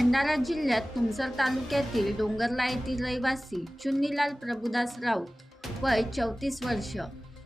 भंडारा जिल्ह्यात तुमसर तालुक्यातील डोंगरला येथील रहिवासी चुन्नीलाल प्रभुदास राऊत वय चौतीस वर्ष.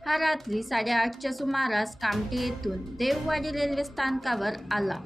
हा रात्री साडेआठच्या सुमारास कामटी येथून देववाडी रेल्वे स्थानकावर आला.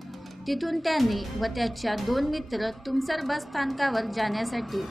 तिथून त्याने व त्याच्या दोन मित्र तुमसर बस स्थानकावर जाण्यासाठी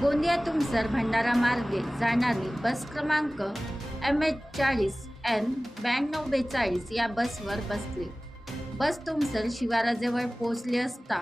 गोंदिया तुमसर भंडारा मार्गे जाणारी बस क्रमांक एम एच चाळीस एन ब्याण्णव बेचाळीस या बसवर बसले. बस तुमसर शिवाराजवळ पोहोचले असता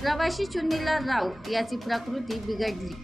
प्रवासी चुन्नीलाल राऊत याची प्रकृती बिघडली.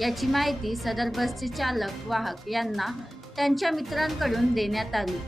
याची माहिती सदर बसचे चालक वाहक यांना त्यांच्या मित्रांकडून देण्यात आली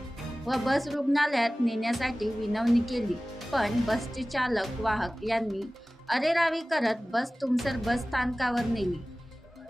व बस रुग्णालयात नेण्यासाठी विनवणी केली. पण बसचे चालक वाहक यांनी अरेरावी करत बस तुमसर बस स्थानकावर नेली.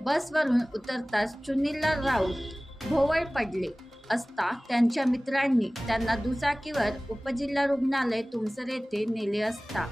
बसवरून उतरताच चुन्नीलाल राऊत भोवळ पडले. असता त्यांच्या मित्रांनी त्यांना दुचाकीवर उपजिल्हा रुग्णालय तुमसर येथे नेले असता.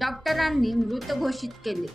डॉक्टरांनी मृत घोषित केले.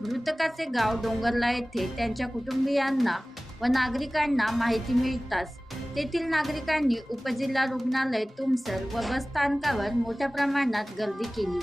मृतकाचे गाव डोंगरला येथे त्यांच्या कुटुंबियांना व नागरिकांना माहिती मिळताच तेथील नागरिकांनी उपजिल्हा रुग्णालय तुमसर व बसस्थानकावर मोठ्या प्रमाणात गर्दी केली.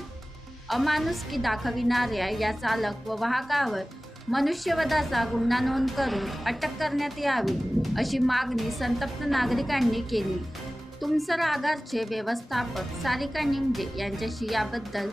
अमानुसकी दाखविणाऱ्या या चालक व वाहकावर मनुष्यवधाचा गुन्हा नोंद करून अटक करण्यात यावी अशी मागणी संतप्त नागरिकांनी केली. तुमसर आगारचे व्यवस्थापक सारिका निमजे यांच्याशी याबद्दल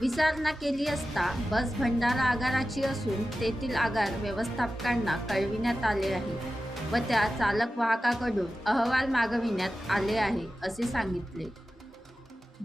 विचारणा केली असता बस भंडारा आगाराची असून तेथील आगार व्यवस्थापकांना कळविण्यात आले आहे व त्या चालक वाहकाकडून अहवाल मागविण्यात आले आहे असे सांगितले.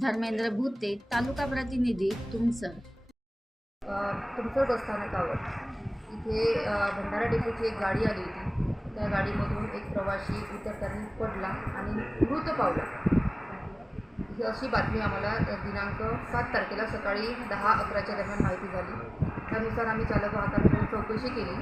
धर्मेंद्र भूते तालुका प्रतिनिधी तुमसर. तुमसर बसस्थानकावर इथे भंडारा डेपोची एक गाडी आली होती. त्या गाडीमधून एक प्रवासी उतरताना पडला आणि मृत पावला. ही अशी बातमी आम्हाला दिनांक सात तारखेला सकाळी दहा अकराच्या दरम्यान माहिती झाली. त्यानुसार आम्ही चालक वाहकांकडून चौकशी केली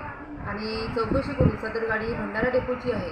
आणि चौकशी करून सदर गाडी भंडारा डेपोची आहे.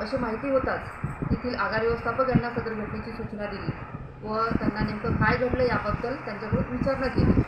अशी माहिती होताच तेथील आगार व्यवस्थापक यांना सदर घटनेची सूचना दिली व त्यांना नेमकं काय घडलं याबद्दल त्यांच्याकडून विचारणा केली.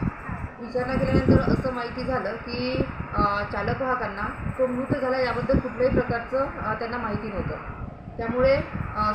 विचारणा केल्यानंतर असं माहिती झालं की चालक वाहकांना तो मृत झाला याबद्दल कुठल्याही प्रकारचं त्यांना माहिती नव्हतं. त्यामुळे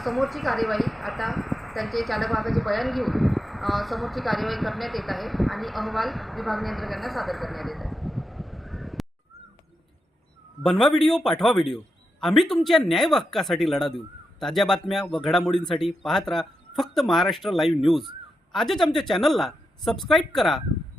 समोरची कार्यवाही आता त्यांचे चालक वाहकाचे बयान घेऊन समोरची कार्यवाही करण्यात येत आहे आणि अहवाल विभाग नियंत्रकांना सादर करण्यात येत आहे. बनवा व्हिडिओ पाठवा व्हिडिओ. आम्ही तुमच्या न्याय लढा देऊ. ताज्या बातम्या व घडामोडींसाठी पाहत राहा फक्त महाराष्ट्र लाईव्ह न्यूज. आजच आमच्या चॅनलला सबस्क्राईब करा.